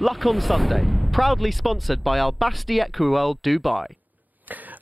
Luck on Sunday, proudly sponsored by Al Basti Equiworld Dubai.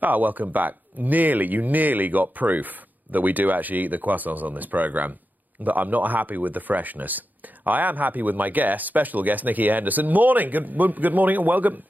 Ah, welcome back. Nearly, you nearly got proof that we do actually eat the croissants on this programme. But I'm not happy with the freshness. I am happy with my guest, special guest, Nicky Henderson. Morning, good, good morning and welcome.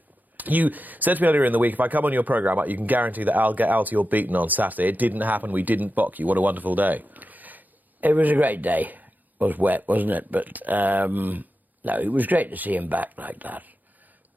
You said to me earlier in the week, if I come on your programme, you can guarantee that I'll get Altior beaten on Saturday. It didn't happen. We didn't bock you. What a wonderful day. It was a great day. It was wet, wasn't it? But um, no, it was great to see him back like that.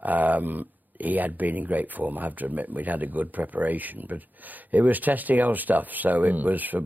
Um, he had been in great form. I have to admit, we'd had a good preparation, but it was testing our stuff. So it mm. was for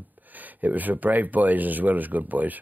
it was for brave boys as well as good boys.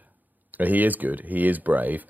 He is good. He is brave.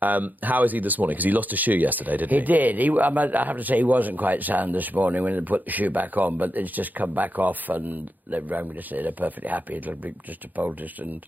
Um, how is he this morning? Because he lost a shoe yesterday, didn't he? He did. He, I have to say he wasn't quite sound this morning when they put the shoe back on, but it's just come back off, and they're, I'm going to say they're perfectly happy. It'll be just a poultice, and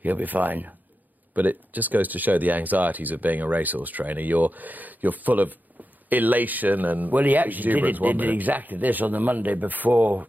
he'll be fine. But it just goes to show the anxieties of being a racehorse trainer. You're you're full of elation and well, he actually did, it, did exactly this on the Monday before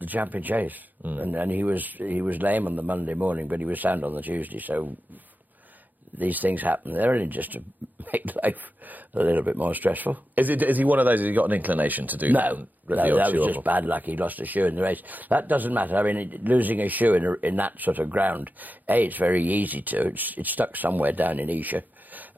the champion chase, mm. and, and he was he was lame on the Monday morning, but he was sound on the Tuesday. So these things happen. They're only just to make life a little bit more stressful. Is it? Is he one of those? Has he got an inclination to do? No, no that was just bad luck. He lost a shoe in the race. That doesn't matter. I mean, it, losing a shoe in, a, in that sort of ground, a, it's very easy to. It's, it's stuck somewhere down in Esher.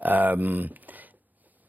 Um,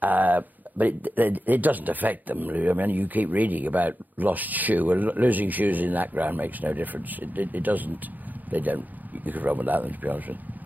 uh, but it, it, it, doesn't affect them. I mean, you keep reading about lost shoe. Well, losing shoes in that ground makes no difference. It, it, doesn't. They don't. You could run without them, to be honest with you.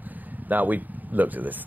Now we looked at this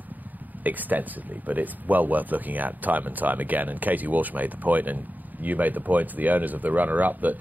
extensively, but it's well worth looking at time and time again. And Katie Walsh made the point, and you made the point to the owners of the runner-up that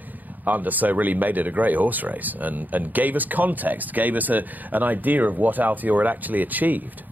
Un de Sceaux really made it a great horse race and, and gave us context, gave us a, an idea of what Altior had actually achieved.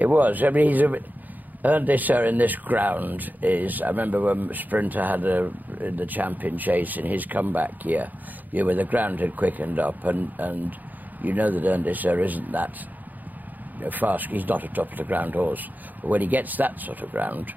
It was. I mean, he's a, Un de Sceaux in this ground is. I remember when Sprinter had a, the champion chase in his comeback year, know, where the ground had quickened up, and, and you know that Un de Sceaux isn't that fast. He's not a top of the ground horse, but when he gets that sort of ground,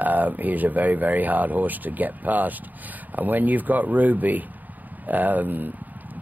um, he's a very, very hard horse to get past. And when you've got Ruby um,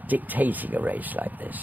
dictating a race like this,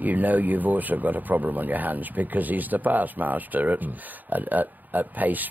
you know you've also got a problem on your hands because he's the past master at, mm. at, at, at, pace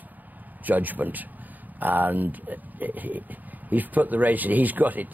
judgment. And he's put the race in, he's got it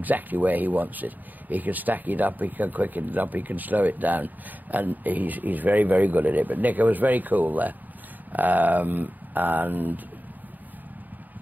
exactly where he wants it. He can stack it up, he can quicken it up, he can slow it down, and he's he's very very good at it. But Nico was very cool there, um, and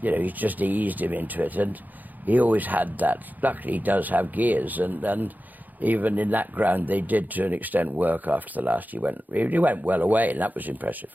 you know he's just eased him into it, and he always had that. Luckily, he does have gears, and and even in that ground, they did to an extent work after the last. He went he went well away, and that was impressive.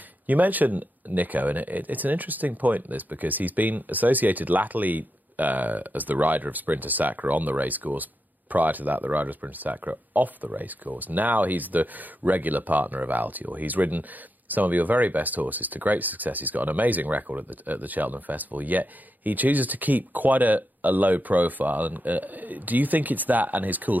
You mentioned Nico, and it, it's an interesting point, this, because he's been associated latterly uh, as the rider of Sprinter Sacre on the racecourse prior to that, the rider was Sprinter Sacre off the racecourse. Now he's the regular partner of Altior. He's ridden some of your very best horses to great success. He's got an amazing record at the, at the Cheltenham Festival, yet he chooses to keep quite a, a low profile. And uh, do you think it's that and his cool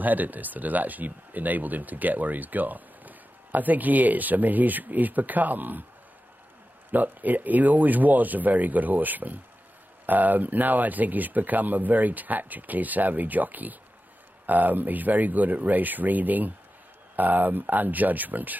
headedness that has actually enabled him to get where he's got? I think he is. I mean, he's he's become not. He always was a very good horseman. Um, now I think he's become a very tactically savvy jockey. Um, he's very good at race reading um, and judgment.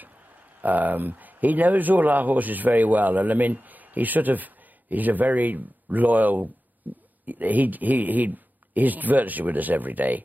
Um, he knows all our horses very well, and I mean, he's sort of he's a very loyal. He he he he's virtually with us every day.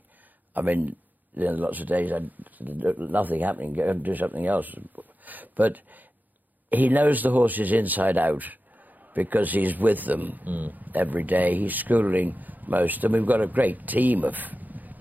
I mean, there are lots of days I nothing happening, go and do something else, but he knows the horses inside out because he's with them mm. every day. He's schooling most, and we've got a great team of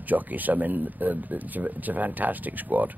jockeys. I mean, uh, it's, a, it's, a, fantastic squad,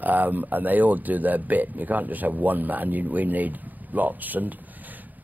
um, and they all do their bit. You can't just have one man. You, we need lots, and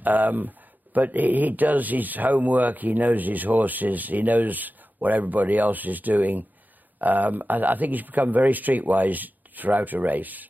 um, but he, he, does his homework. He knows his horses. He knows what everybody else is doing. Um, and I think he's become very streetwise throughout a race,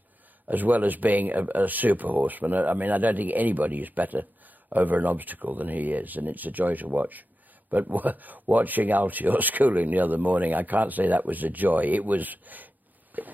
as well as being a, a super horseman. I, I mean, I don't think anybody is better over an obstacle than he is, and it's a joy to watch. But w- watching Altior schooling the other morning, I can't say that was a joy. It was,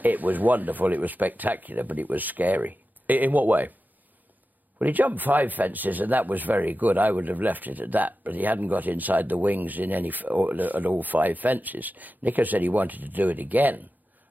it was wonderful. It was spectacular, but it was scary. In what way? Well, he jumped five fences, and that was very good. I would have left it at that, but he hadn't got inside the wings in any at all five fences. Nico said he wanted to do it again,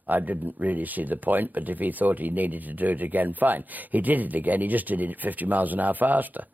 I didn't really see the point, but if he thought he needed to do it again, fine. He did it again. He just did it 50 miles an hour faster.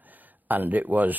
And it was,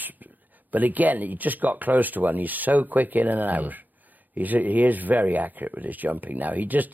but again, he just got close to one. He's so quick in and out. Mm. He's, he is very accurate with his jumping now. He just,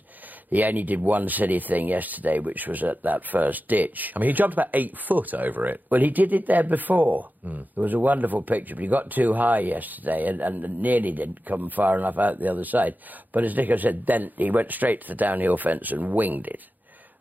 he only did one silly thing yesterday, which was at that first ditch. I mean, he jumped about eight foot over it. Well, he did it there before. Mm. It was a wonderful picture, but he got too high yesterday and, and nearly didn't come far enough out the other side. But as Nico said, then he went straight to the downhill fence and winged it.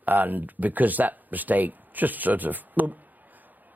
And because that mistake just sort of.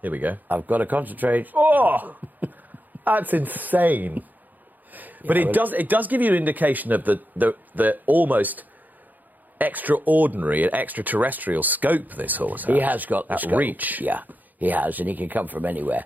Here we go. I've got to concentrate. Oh! That's insane. But it does it does give you an indication of the, the, the almost extraordinary and extraterrestrial scope this horse has. He has got that scope. reach. Yeah, he has, and he can come from anywhere.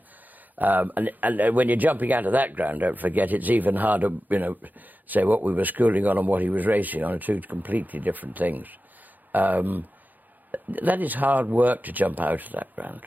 Um, and, and when you're jumping out of that ground, don't forget it's even harder, you know, say what we were schooling on and what he was racing on are two completely different things. Um, that is hard work to jump out of that ground.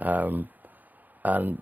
Um, and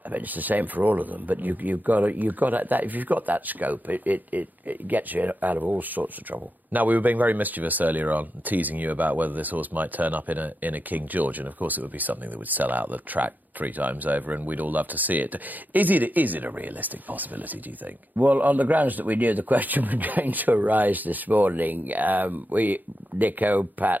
I mean, it's the same for all of them, but you, you've got to, you've got to, that. If you've got that scope, it, it, it, it, gets you out of all sorts of trouble. Now we were being very mischievous earlier on, teasing you about whether this horse might turn up in a in a King George, and of course it would be something that would sell out the track three times over, and we'd all love to see it. Is it is it a realistic possibility? Do you think? Well, on the grounds that we knew the question was going to arise this morning, um, we Nico, Pat,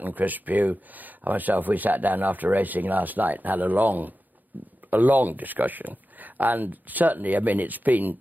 and Chris Pugh, and myself, we sat down after racing last night and had a long a long discussion. And certainly, I mean, it's been.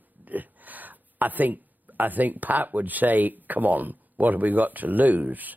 I think I think Pat would say, "Come on, what have we got to lose?"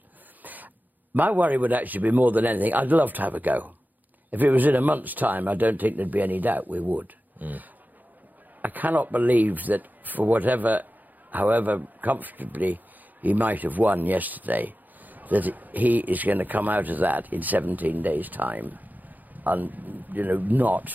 My worry would actually be more than anything. I'd love to have a go. If it was in a month's time, I don't think there'd be any doubt we would. Mm. I cannot believe that for whatever, however comfortably he might have won yesterday, that he is going to come out of that in 17 days' time and, you know, not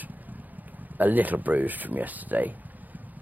a little bruised from yesterday.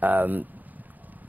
Um,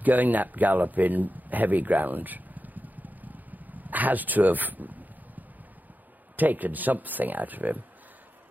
going that gallop in heavy ground has to have taken something out of him.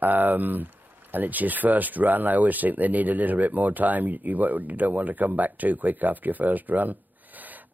Um, and it's his first run. I always think they need a little bit more time. You, you, you don't want to come back too quick after your first run.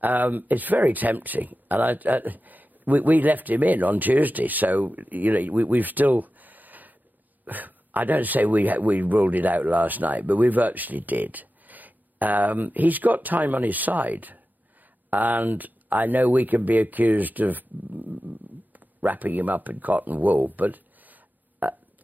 Um, it's very tempting, and I, I, we, we, left him in on Tuesday, so you know we, we've still I don't say we we ruled it out last night, but we virtually did. Um, he's got time on his side, and I know we can be accused of wrapping him up in cotton wool, but uh,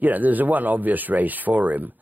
you know, there's a one obvious race for him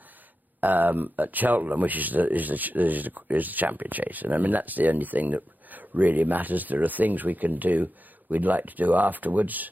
um, at Cheltenham, which is the, is the, is the, is the champion chase, and I mean that's the only thing that really matters. There are things we can do, we'd like to do afterwards.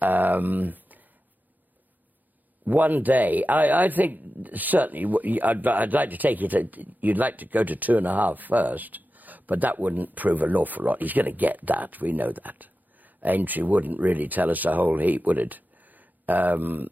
Um, one day, I, I think certainly I'd, I'd, like to take it. you'd like to go to two and a half first, but that wouldn't prove an awful lot. He's going to get that. We know that. Aintree wouldn't really tell us a whole heap, would it? Um,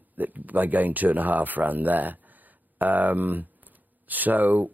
by going two and a half round there. Um, so,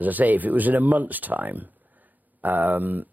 as I say, if it was in a month's time um,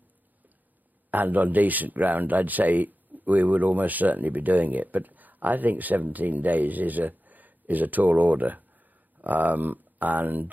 and on decent ground, I'd say we would almost certainly be doing it. But I think 17 days is a is a tall order, um, and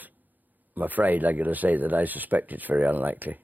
I'm afraid I'm going to say that I suspect it's very unlikely.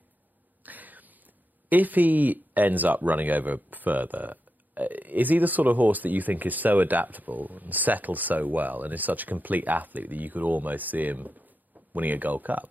If he ends up running over further, is he the sort of horse that you think is so adaptable and settles so well and is such a complete athlete that you could almost see him winning a Gold Cup?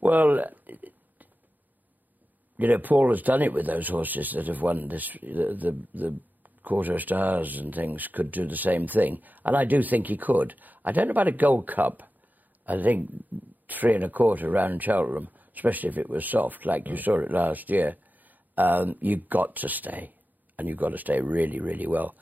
Well, you know, Paul has done it with those horses that have won this the the, the Kauto Stars and things could do the same thing. And I do think he could. I don't know about a Gold Cup. I think three and a quarter round Cheltenham, especially if it was soft, like you saw it last year, um, you've got to stay. And you've got to stay really, really well.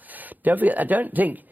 Don't forget, I don't think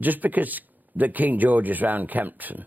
just because the King George is round Kempton,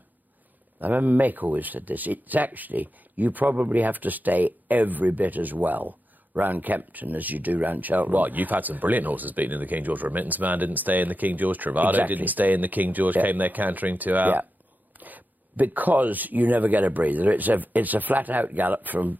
I remember Mick always said this, it's actually, you probably have to stay every bit as well round Kempton as you do round Cheltenham. Well, you've had some brilliant horses beaten in the King George. Remittance Man didn't stay in the King George. Travado exactly. didn't stay in the King George. Yeah. Came there cantering two out. Yeah. Because you never get a breather. It's a it's a flat out gallop from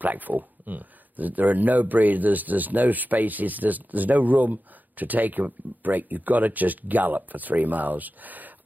Blackfall. Mm. There are no breathers. There's no spaces. There's there's no room to take a break. You've got to just gallop for three miles.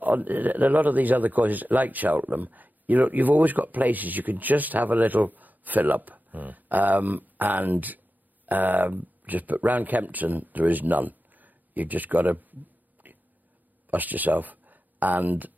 On a lot of these other courses, like Cheltenham, you know, you've always got places you can just have a little fill up Mm. Um, and Um, just but round Kempton, there is none. You've just got to bust yourself, and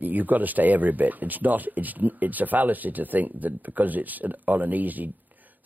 you've got to stay every bit. It's not. It's it's a fallacy to think that because it's an, on an easy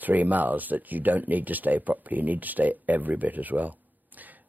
three miles that you don't need to stay properly. You need to stay every bit as well.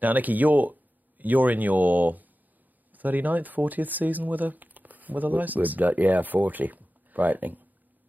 Now, Nicky, you're you're in your 39th, 40th season with a with a license, We've done, yeah, forty, frightening.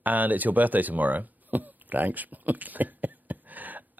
and it's your birthday tomorrow. Thanks.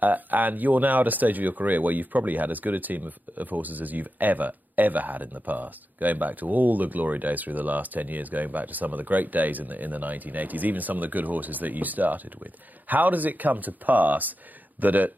Uh, and you're now at a stage of your career where you've probably had as good a team of, of horses as you've ever, ever had in the past. Going back to all the glory days through the last 10 years, going back to some of the great days in the, in the 1980s, even some of the good horses that you started with. How does it come to pass that at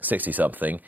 60 something,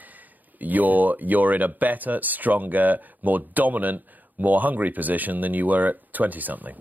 you're, you're in a better, stronger, more dominant, more hungry position than you were at 20 something?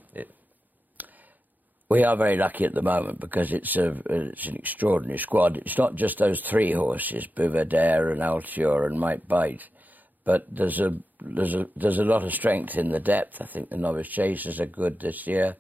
We are very lucky at the moment because it's a it's an extraordinary squad. It's not just those three horses, Buveur d'Air and Altior and Might Bite, but there's a there's a there's a lot of strength in the depth. I think the novice chasers are good this year.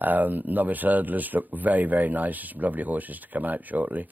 Um, novice hurdlers look very very nice. There's some lovely horses to come out shortly.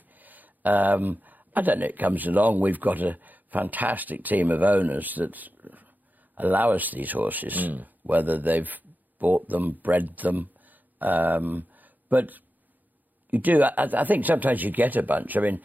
Um, I don't know. It comes along. We've got a fantastic team of owners that allow us these horses, whether they've bought them, bred them. Um, but you do. I, I think sometimes you get a bunch. I mean,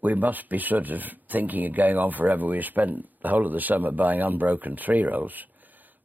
we must be sort of thinking of going on forever. We spent the whole of the summer buying unbroken three rolls,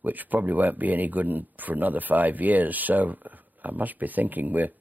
which probably won't be any good for another five years. So I must be thinking we're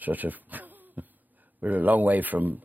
sort of we're a long way from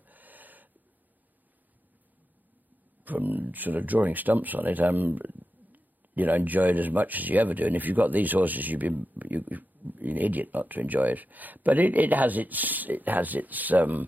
from sort of drawing stumps on it. I'm, you know, enjoy it as much as you ever do. And if you've got these horses, you've been you, you're an idiot not to enjoy it. But it, it has its it has its um,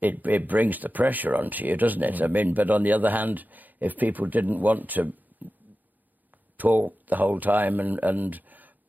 it it brings the pressure onto you, doesn't it? Mm. I mean, but on the other hand, if people didn't want to talk the whole time and and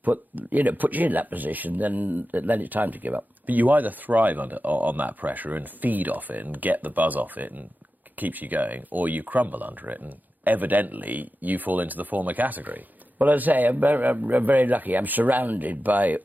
put you know put you in that position, then then it's time to give up. But you either thrive under, on that pressure and feed off it and get the buzz off it and keeps you going, or you crumble under it and evidently you fall into the former category. Well, as I say, I'm very, I'm very lucky. I'm surrounded by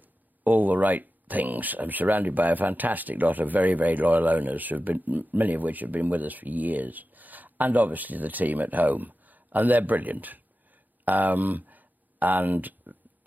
all the right things. I'm surrounded by a fantastic lot of very, very loyal owners, who've been, many of which have been with us for years, and obviously the team at home, and they're brilliant. Um, and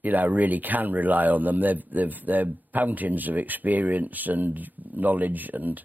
you know, really can rely on them. They've, they've, they're fountains of experience and knowledge, and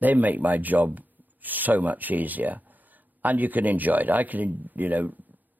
they make my job so much easier. And you can enjoy it. I can, you know,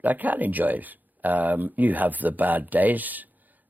I can enjoy it. Um, you have the bad days.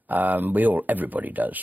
Um, we all, everybody does.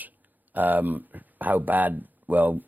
Um, how bad? Well,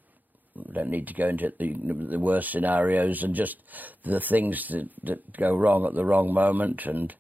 don't need to go into the, the worst scenarios and just the things that, that go wrong at the wrong moment. And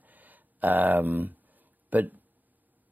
um, but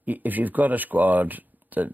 if you've got a squad that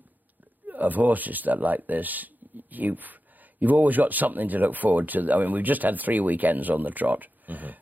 of horses that like this, you've you've always got something to look forward to. I mean, we've just had three weekends on the trot.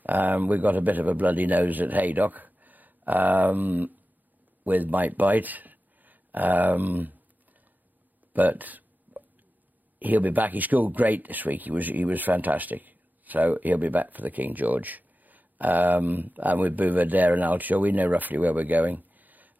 Um, we've got a bit of a bloody nose at Haydock um, with Might Bite, um, but he'll be back. He scored great this week. He was he was fantastic. So he'll be back for the King George. Um, and with Buveur d'Air and Altior, we know roughly where we're going.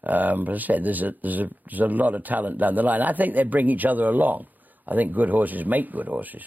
Um, but as I said, there's a, there's, a, there's a lot of talent down the line. I think they bring each other along. I think good horses make good horses.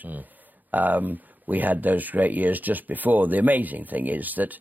Um, we had those great years just before. The amazing thing is that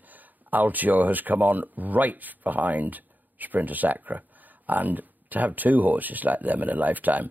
Altior has come on right behind Sprinter Sacre. And to have two horses like them in a lifetime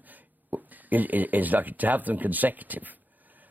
is, is, is like to have them consecutive,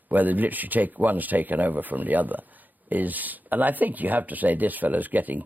where they literally take one's taken over from the other, is. And I think you have to say this fellow's getting.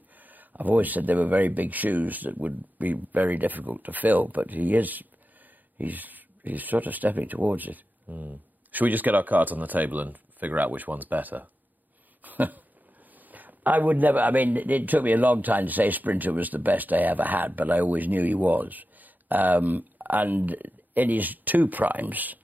I've always said they were very big shoes that would be very difficult to fill, but he is. He's he's sort of stepping towards it. Hmm. Should we just get our cards on the table and figure out which one's better? I would never. I mean, it took me a long time to say Sprinter was the best I ever had, but I always knew he was. Um, and in his two primes,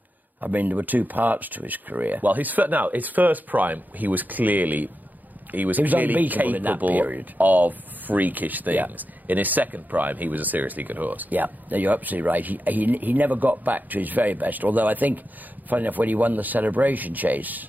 I mean, there were two parts to his career. Well, his now his first prime, he was clearly he was, He was clearly unbeatable in that capable period. of freakish Yeah. things. In his second prime, he was a seriously good horse. Yeah, no, you're absolutely right. He, he he never got back to his very best. Although I think, funny enough, when he won the celebration chase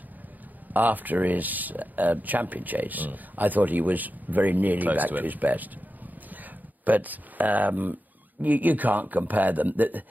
after his uh, champion chase, I thought he was very nearly Close back to to, his best. But um, you you can't compare them. The-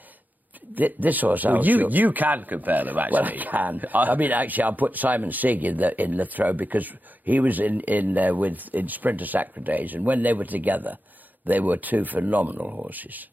this horse, Well, you Altior- you can compare them actually. Well, I can. I mean, actually, I'll put Simonsig in the in the throw because he was in in there with in Sprinter Sacre days, and when they were together, they were two phenomenal horses.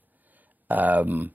Um,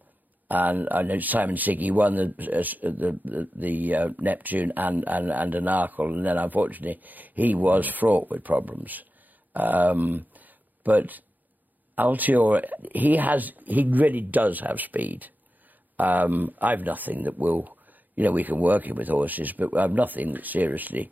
and I know Simonsig, he won the the the, the uh, Neptune and and and an Arkle, and then unfortunately he was fraught with problems. Um, but Altior, he has he really does have speed. Um, I've nothing that will, you know, we can work him with horses, but I've nothing that seriously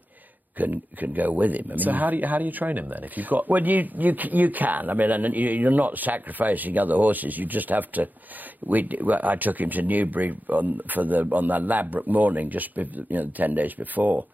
can can go with him. I mean, So how do you how do you train him then? If you've got well, you you you can. I mean, and you- you're not sacrificing other horses. You just have to. We well, I took him to Newbury on for the on that Ladbroke morning, just you know ten days before,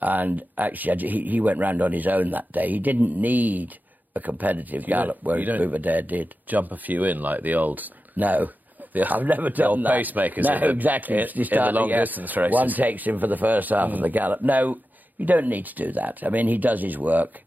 and actually he he went round on his own that day. He didn't need a competitive gallop, don't- Buveur d'Air did. jump a few in like the old No. The- I've never the done old that. pacemakers No, the- exactly. in- in the long distance races. One takes him for the first half of the gallop. No, you don't need to do that. I mean, he does his work.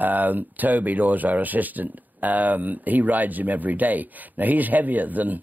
Um, Toby Lawes, our assistant, um, he rides him every day. Now, he's heavier than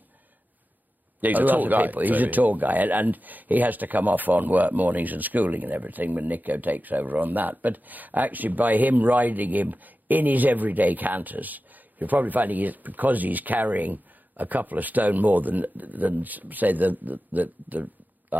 Yeah, he's a, a, lot tall of guy. people. He's a tall guy, and, and he has to come off on work mornings and schooling and everything when Nico takes over on that. But actually, by him riding him in his everyday canters, you're probably finding he's, because he's carrying a couple of stone more than than say the the, the,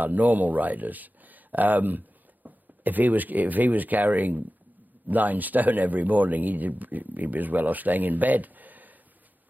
normal riders. Um, if he was if he was carrying nine stone every morning, he'd, he'd be as well off staying in bed.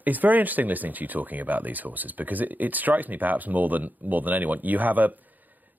It's very interesting listening to you talking about these horses because it, it strikes me perhaps more than more than anyone. You have a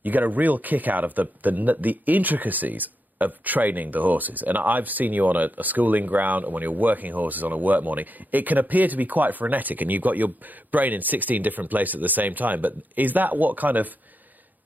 you get a real kick out of the the, the intricacies of training the horses. And I've seen you on a, a schooling ground and when you're working horses on a work morning, it can appear to be quite frenetic and you've got your brain in 16 different places at the same time. But is that what kind of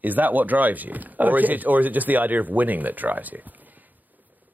is that what drives you, or is it or is it just the idea of winning that drives you?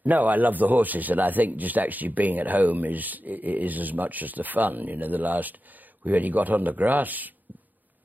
No, I love the horses, and I think just actually being at home is is as much as the fun. You know, the last we only got on the grass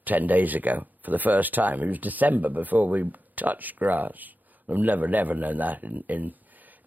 ten days ago for the first time. It was December before we touched grass. I've never, never known that in in,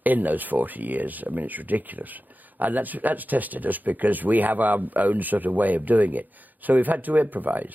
in those forty years. I mean, it's ridiculous, and that's that's tested us because we have our own sort of way of doing it. So we've had to improvise,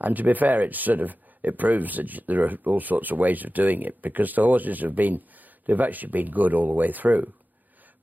and to be fair, it's sort of it proves that there are all sorts of ways of doing it because the horses have been they've actually been good all the way through.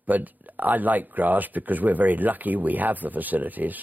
But I like grass because we're very lucky we have the facilities,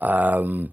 um,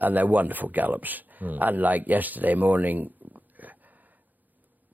and they're wonderful gallops. And like yesterday morning,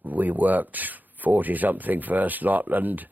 we worked forty something first lot and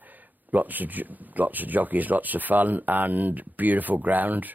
lots of lots of jockeys, lots of fun and beautiful ground.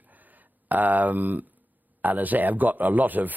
Um, and as I say, I've got a lot of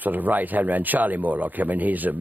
sort of right hand and Charlie Morlock. I mean, he's a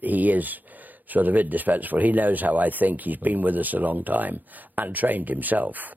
he is sort of indispensable. He knows how I think. He's been with us a long time and trained himself,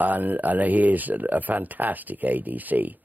and and he is a, fantastic ADC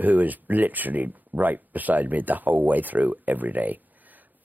who is literally right beside me the whole way through every day.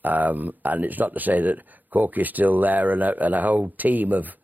Um, and it's not to say that Cork is still there and a, and a whole team of,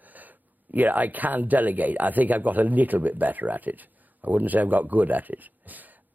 you know, I can delegate. I think I've got a little bit better at it. I wouldn't say I've got good at it.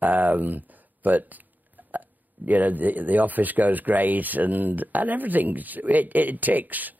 Um, but you know, the, the office goes great and, and everything, it, it ticks.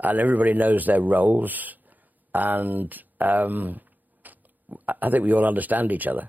And everybody knows their roles. And um, I think we all understand each other.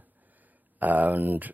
And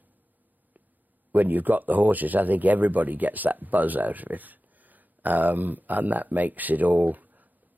when you've got the horses, I think everybody gets that buzz out of it. Um, and that makes it all,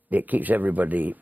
it keeps everybody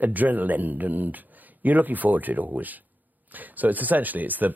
adrenaline and you're looking forward to it always. So it's essentially it's the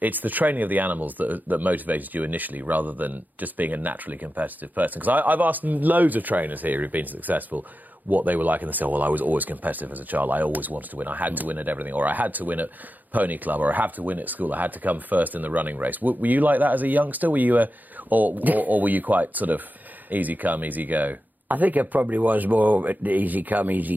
it's the training of the animals that that motivated you initially, rather than just being a naturally competitive person. Because I've asked loads of trainers here who've been successful what they were like, and they say, "Well, I was always competitive as a child. I always wanted to win. I had to win at everything, or I had to win at pony club, or I had to win at school. I had to come first in the running race." Were, were you like that as a youngster? Were you a, or, or or were you quite sort of easy come, easy go? I think it probably was more easy come, easy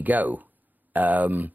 go. Um,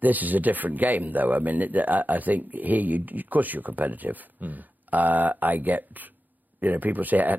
this is a different game, though. I mean, it, I, I think here, you, of course, you're competitive. Uh, I get, you know, people say, uh,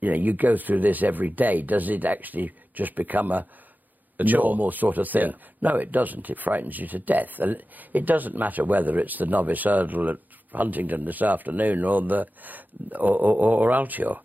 you know, you go through this every day. Does it actually just become a, chore. normal sort of thing? Yeah. No, it doesn't. It frightens you to death. And it doesn't matter whether it's the novice hurdle at Huntingdon this afternoon or the or, or, or Altior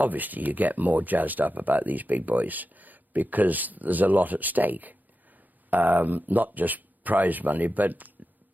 obviously you get more jazzed up about these big boys because there's a lot at stake. Um, not just prize money, but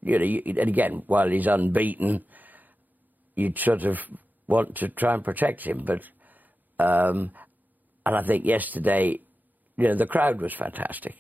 you know, you, and again, while he's unbeaten, you'd sort of want to try and protect him. But, um, and I think yesterday, you know, the crowd was fantastic.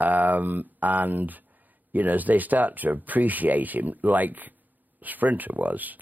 Um, and, you know, as they start to appreciate him like Sprinter was,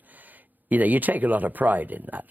you know, you take a lot of pride in that.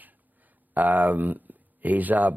Um, he's our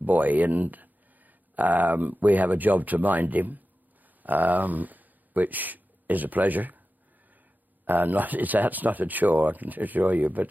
boy, and um, we have a job to mind him, um, which is a pleasure. Uh, not, it's, that's not a chore, I can assure you, but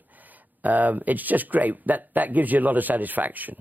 um, it's just great. That, that gives you a lot of satisfaction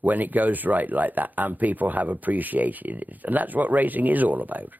when it goes right like that and people have appreciated it. And that's what racing is all about.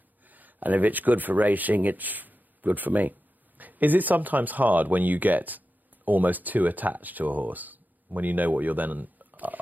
And if it's good for racing, it's good for me. Is it sometimes hard when you get almost too attached to a horse, when you know what you're then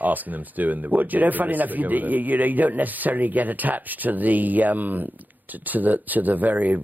asking them to do? And the, Well, you know, funny enough, you, you, you know, you don't necessarily get attached to the um, to, to the to the very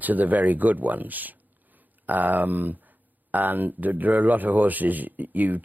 to the very good ones, um, and there, are a lot of horses you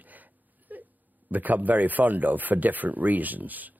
become very fond of for different reasons.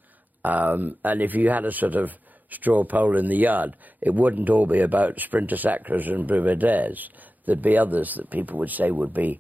Um, and if you had a sort of straw poll in the yard, it wouldn't all be about Sprinter Sacres and Buveur d'Airs. There'd be others that people would say would be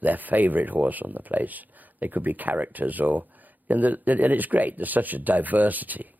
their favourite horse on the place. They could be characters or, and, the, and it's great. There's such a diversity.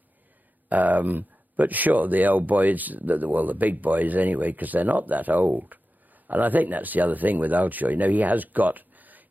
Um, but sure, the old boys, the- well, the big boys anyway, because they're not that old. And I think that's the other thing with Altior. You know, he has got.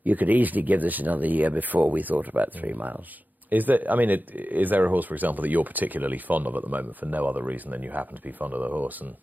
You could easily give this another year before we thought about three miles. Is there? I mean, it, is there a horse, for example, that you're particularly fond of at the moment for no other reason than you happen to be fond of the horse, and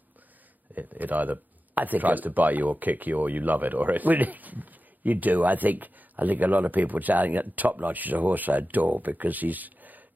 it, it either I think tries it- to bite you or kick you, or you love it, or it. Well, you do. I think. I think a lot of people would say I think that Top Notch is a horse I adore because he's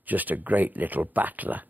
just a great little battler,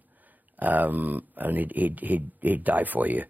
um, and he'd, he'd he'd he'd die for you.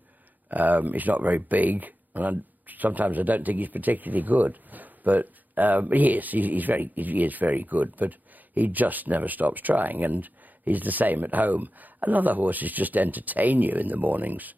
Um, he's not very big, and I, sometimes I don't think he's particularly good, but um, he is. He, he's very he is very good, but he just never stops trying, and he's the same at home. And other horses just entertain you in the mornings.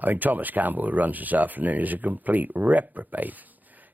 I mean, Thomas Campbell, who runs this afternoon, is a complete reprobate.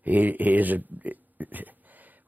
He, he is a.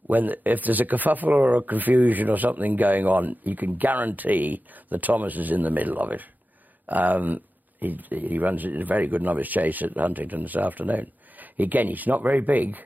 When if there's a kerfuffle or a confusion or something going on, you can guarantee that Thomas is in the middle of it. Um, he, he runs a very good novice chase at Huntingdon this afternoon. Again, he's not very big,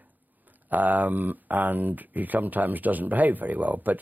um, and he sometimes doesn't behave very well, but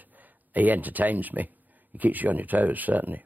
he entertains me. He keeps you on your toes, certainly.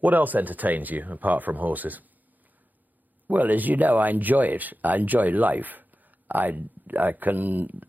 What else entertains you apart from horses? Well, as you know, I enjoy it. I enjoy life. I, I can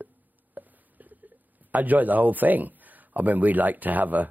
I enjoy the whole thing. I mean, we like to have a,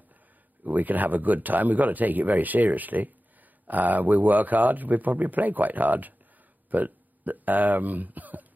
we can have a good time. We've got to take it very seriously. Uh, we work hard. We probably play quite hard, but um,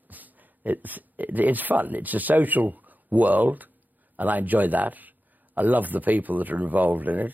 it's it, it's fun. It's a social world, and I enjoy that. I love the people that are involved in it.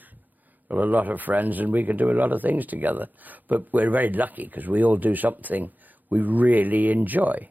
Got a lot of friends, and we can do a lot of things together. But we're very lucky because we all do something we really enjoy,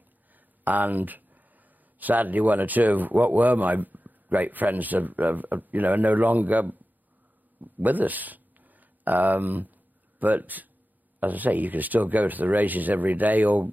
and sadly, one or two of what were my great friends, have, have, have, you know, are no longer with us. Um, but as I say, you can still go to the races every day, or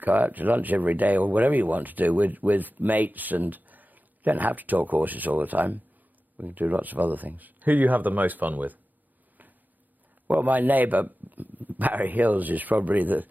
go out to lunch every day, or whatever you want to do with with mates, and you don't have to talk horses all the time. We can do lots of other things. Who do you have the most fun with? Well, my neighbour Barry Hills is probably the.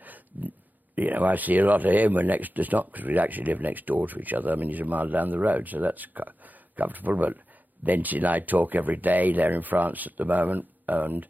You know, I see a lot of him. We're next. It's not because we actually live next door to each other. I mean, he's a mile down the road, so that's co- comfortable. But Nancy and I talk every day. They're in France at the moment, and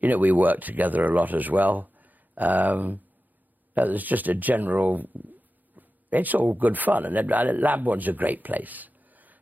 you know, we work together a lot as well. Um, there's just a general. It's all good fun, and, Lambourn's a great place.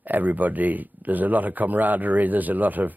Everybody, there's a lot of camaraderie. There's a lot of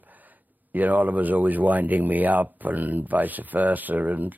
you know, Oliver's always winding me up and vice versa. And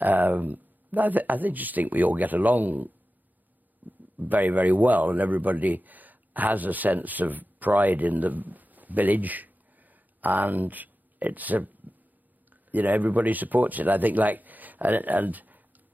um, I, th- I just think we all get along very, very well, and everybody has a sense of pride in the village, and it's a, you know, everybody supports it. I think like, and, and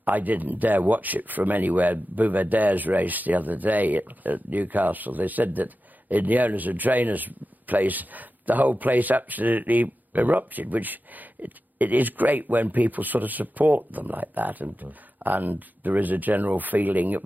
I didn't dare watch it from anywhere. Buveur d'Air's race the other day at, at Newcastle. They said that in the owners and trainers place, the whole place absolutely erupted, which it, it is great when people sort of support them like that, and hmm. and there is a general feeling of,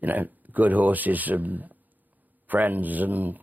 you know, good horses and friends, and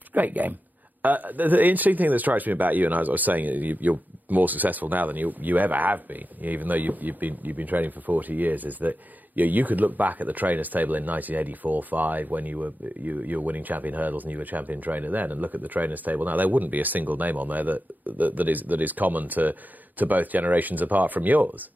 it's a great game. Uh, the, the interesting thing that strikes me about you, and as I was saying, you, you're more successful now than you, you ever have been, even though you, you've been you've been training for 40 years. Is that you, you could look back at the trainers' table in 1984-5 when you were you, you were winning champion hurdles and you were champion trainer then, and look at the trainers' table now. There wouldn't be a single name on there that that, that is that is common to to both generations apart from yours.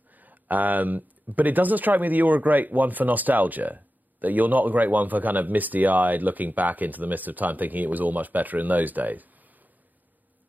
Um, but it doesn't strike me that you're a great one for nostalgia. That you're not a great one for kind of misty-eyed looking back into the mist of time, thinking it was all much better in those days.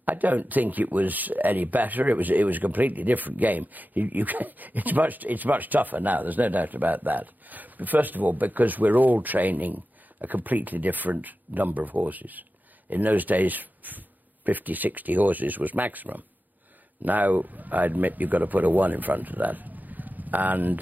I don't think it was any better. It was it was a completely different game. You, you, it's much it's much tougher now. There's no doubt about that. But first of all, because we're all training a completely different number of horses. In those days, 50, 60 horses was maximum. Now, I admit you've got to put a one in front of that, and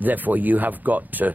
therefore you have got to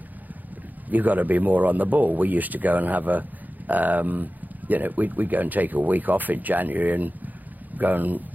you've got to be more on the ball. We used to go and have a um, you know, we'd, we'd go and take a week off in January and go and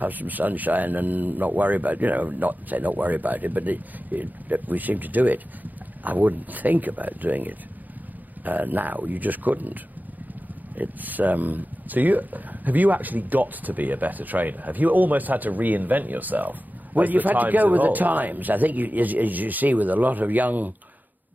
have some sunshine and not worry about, you know, not say not worry about it, but it, it, we seem to do it. I wouldn't think about doing it uh, now. You just couldn't. It's um, so you have you actually got to be a better trainer? Have you almost had to reinvent yourself? Well, you've had to go with the times. I think, you, as, as you see, with a lot of young,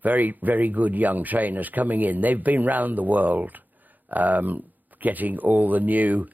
very very good young trainers coming in, they've been round the world um, getting all the new,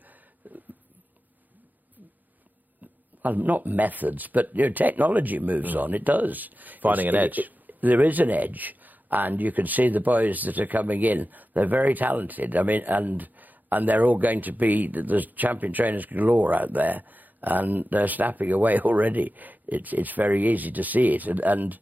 well, not methods, but you know, technology moves mm. on. It does. Finding it's, an edge. It, there is an edge, and you can see the boys that are coming in. They're very talented. I mean, and and they're all going to be there's champion trainers galore out there, and they're snapping away already. It's it's very easy to see it, and, and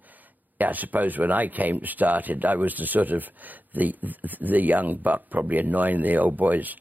I suppose when I came started, I was the sort of the the young buck, probably annoying the old boys.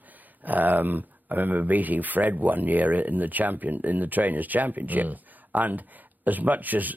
Um, I remember beating Fred one year in the champion in the trainers' championship, mm. and as much as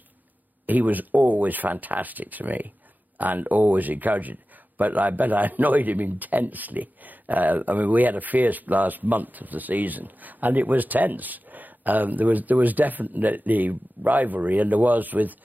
he was always fantastic to me and always encouraging, but I bet I annoyed him intensely. Uh, I mean, we had a fierce last month of the season, and it was tense. Um, there was there was definitely rivalry, and there was with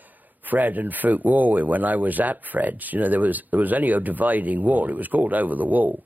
Fred and Fulke Walwyn when I was at Fred's. You know, there was there was only a dividing wall. It was called Over the Wall,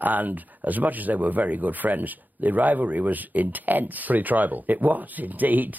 and as much as they were very good friends, the rivalry was intense. Pretty tribal. It was indeed,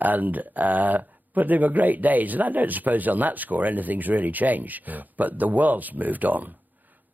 and uh, but they were great days. And I don't suppose on that score anything's really changed. Yeah. But the world's moved on.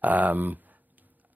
Um,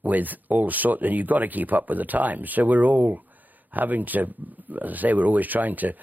with all sorts, and you've got to keep up with the times. So we're all having to, as I say, we're always trying to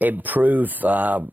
improve our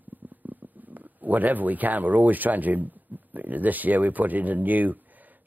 whatever we can. We're always trying to. This year we put in a new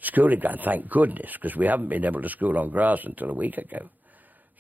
schooling ground, thank goodness, because we haven't been able to school on grass until a week ago.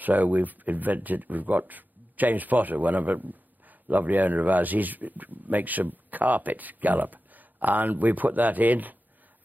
So we've invented. We've got James Potter, one of a lovely owner of ours. He makes a carpet gallop, and we put that in,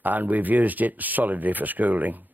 and we've used it solidly for schooling,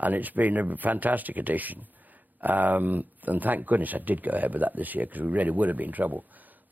and it's been a fantastic addition. Um, and thank goodness I did go ahead with that this year because we really would have been in trouble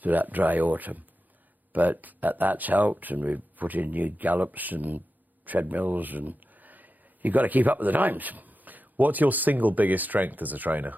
through that dry autumn but that's helped, and we've put in new gallops and treadmills, and you've got to keep up with the times. What's your single biggest strength as a trainer?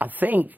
I think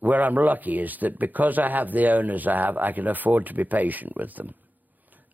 where I'm lucky is that because I have the owners I have, I can afford to be patient with them.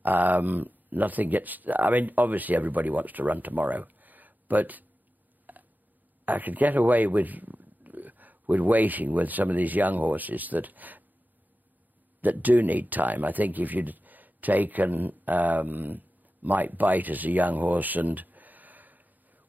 Um, nothing gets. I mean, obviously everybody wants to run tomorrow, but I could get away with with waiting with some of these young horses that that do need time. I think if you'd taken um, Might Bite as a young horse and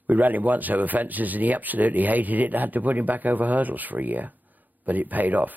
we ran him once over fences and he absolutely hated it. and had to put him back over hurdles for a year, but it paid off.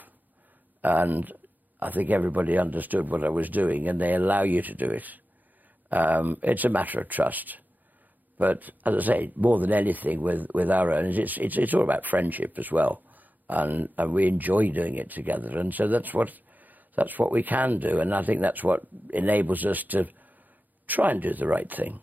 And I think everybody understood what I was doing and they allow you to do it. Um, it's a matter of trust. But as I say, more than anything with, with our owners, it's, it's, it's all about friendship as well. And, and we enjoy doing it together. And so that's what that's what we can do, and I think that's what enables us to try and do the right thing.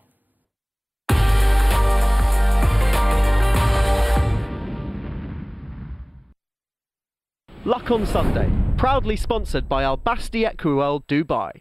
Luck on Sunday, proudly sponsored by Al Basti Equiworld Dubai.